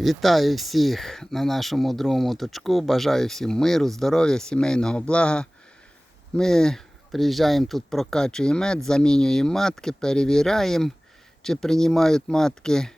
Вітаю всіх на нашому другому точку. Бажаю всім миру, здоров'я, сімейного блага. Ми приїжджаємо тут, прокачуємо мед, замінюємо матки, перевіряємо, чи приймають матки.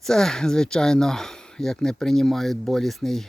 Це, звичайно, як не приймають болісний,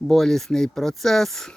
болісний процес.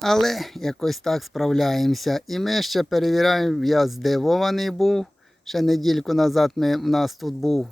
Але якось так справляємося. І ми ще перевіряємо, я здивований був. Ще недільку назад ми, у нас тут був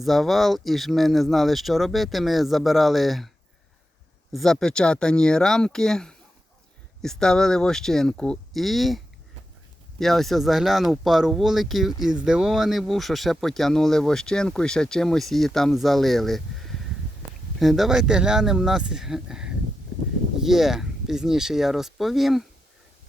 завал, і ж ми не знали, що робити. Ми забирали запечатані рамки і ставили вощинку. І я ось заглянув пару вуликів і здивований був, що ще потягнули вощинку і ще чимось її там залили. Е, Давайте глянемо, у нас є, пізніше я розповім.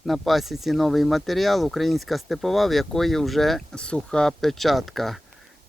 На пасіці новий матеріал, українська степова, в якої вже суха печатка.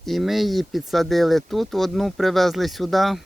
І ми її підсадили тут, одну привезли сюди.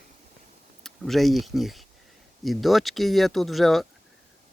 Вже їхніх і дочки є тут вже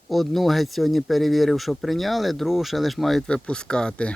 одну геть сьогодні перевірив, що прийняли, другу ще лише мають випускати.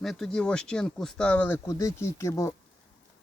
Ми тоді вощинку ставили куди тільки, бо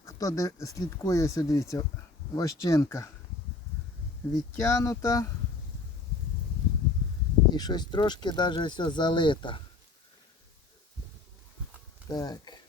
хто слідкує сюди, дивіться, вощинка відтянута. І щось трошки навіть все залита. Так.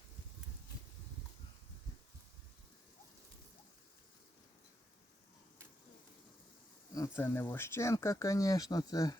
Ну це не вощенка, звісно, це.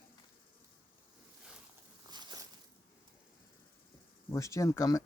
Вощенка ми...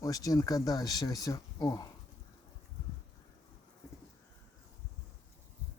Вощенка далі ось. О.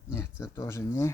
Ні, це теж ні.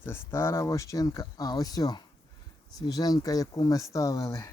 Це стара вощенка. А, ось. о, Свіженька, яку ми ставили.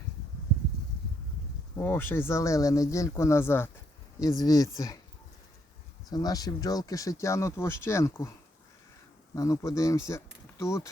О, ще й залили недільку назад. І звідси. Це наші бджолки ще тянуть вощенку. А ну подивимося тут.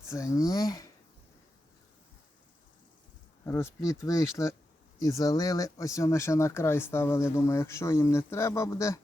Це ні. Розпліт вийшли і залили. Ось ми ще на край ставили. Думаю, якщо їм не треба буде,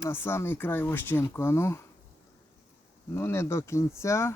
на самий край вощинку. А ну, ну не до кінця,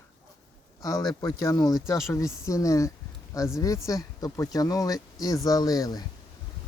але потягнули. Ця, що від стіни, а звідси, то потягнули і залили.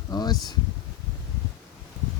Ось.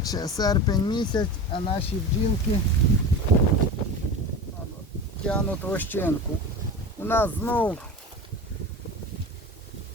Ще серпень місяць, а наші бджілки тягнуть вощенку. У нас знов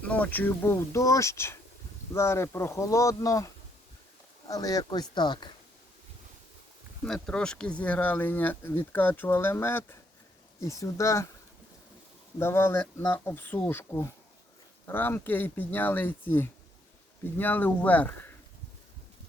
ночою був дощ, зараз прохолодно, але якось так. Ми трошки зіграли, відкачували мед і сюди давали на обсушку рамки і підняли і ці. Підняли вверх.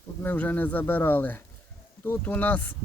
Тут ми вже не забирали. Тут у нас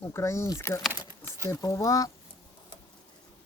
українська степова,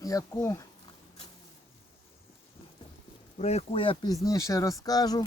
яку, про яку я пізніше розкажу.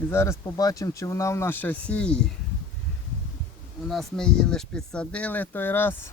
І зараз побачимо, чи вона в нас ще сіє. У нас ми її лише підсадили той раз.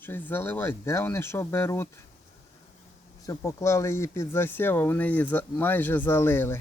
Щось заливають. Де вони що беруть? Все, поклали її під засів, а вони її майже залили.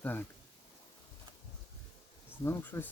Так. Знов щось.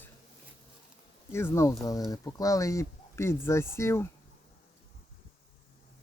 І знов залили. Поклали її під засів.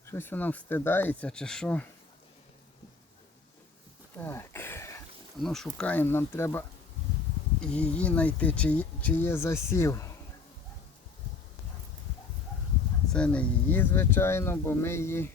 Щось вона встидається чи що. Так. Ну шукаємо, нам треба її знайти, чи, чи є засів. Це не її, звичайно, бо ми її.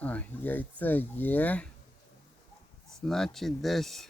А, яйце є. Значить десь.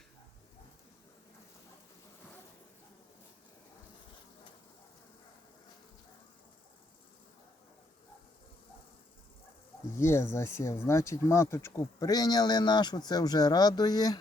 Є засів. Значить, маточку прийняли нашу, це вже радує.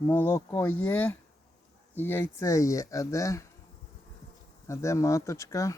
Молоко є і яйце є. А де? А де маточка?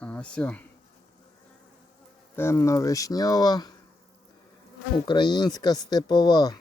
А, все. Темно-вишньова. Українська степова.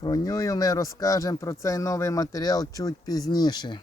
Про нього ми розкажемо про цей новий матеріал чуть пізніше.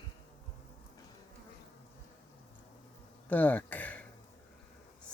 Так.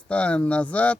Ставимо назад.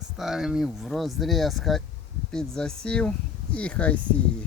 Ставимо їх в розріз під засів і хай сіє.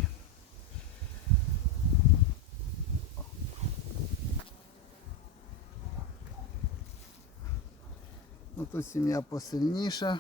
Ну, тут сім'я посильніша.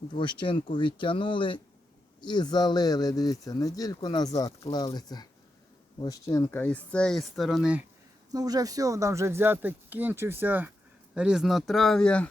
Тут вощинку відтягнули і залили. Дивіться, недільку назад клали це вощинка і з цієї сторони. Ну вже все, вона вже взяти кінчився різнотрав'я.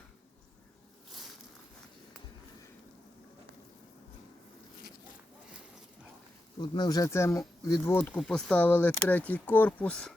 Тут ми вже цьому відводку поставили третій корпус.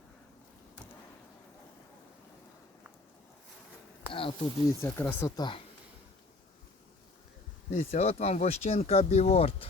А тут дивіться красота. Дивіться, от вам вощинка біворд.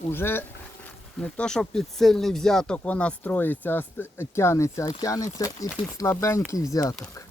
Уже не то, що під сильний взяток вона строїться, а тянеться, а тянеться і під слабенький взяток.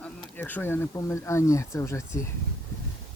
А ну, якщо я не помилю... А ні, це вже ці.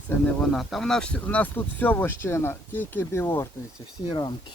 Це не вона. Та вона всю- у нас тут все вощина, тільки біворд, дивіться, всі рамки.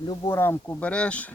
Любу рамку береш.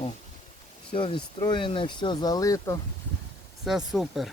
О, все відстроєне, все залито, все супер.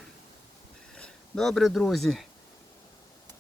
Добре, друзі.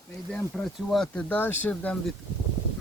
Ми йдемо працювати далі. Від...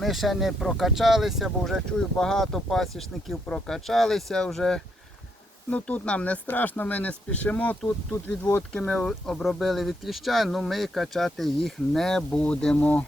Ми ще не прокачалися, бо вже чую, багато пасічників прокачалися вже. Ну тут нам не страшно, ми не спішимо. Тут, тут відводки ми обробили від кліща, але ми качати їх не будемо.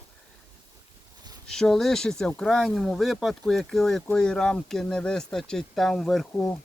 Що лишиться в крайньому випадку, якої, якої рамки не вистачить там вверху.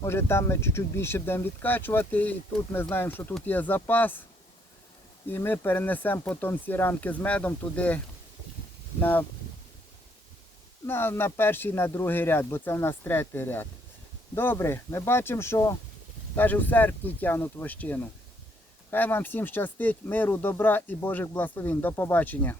Може там ми чуть-чуть більше будемо відкачувати. І тут ми знаємо, що тут є запас. І ми перенесемо потім ці рамки з медом туди на, на, на перший, на другий ряд, бо це у нас третій ряд. Добре, ми бачимо, що навіть у серпні тягнуть вощину. Хай вам всім щастить, миру, добра і Божих благословень. До побачення.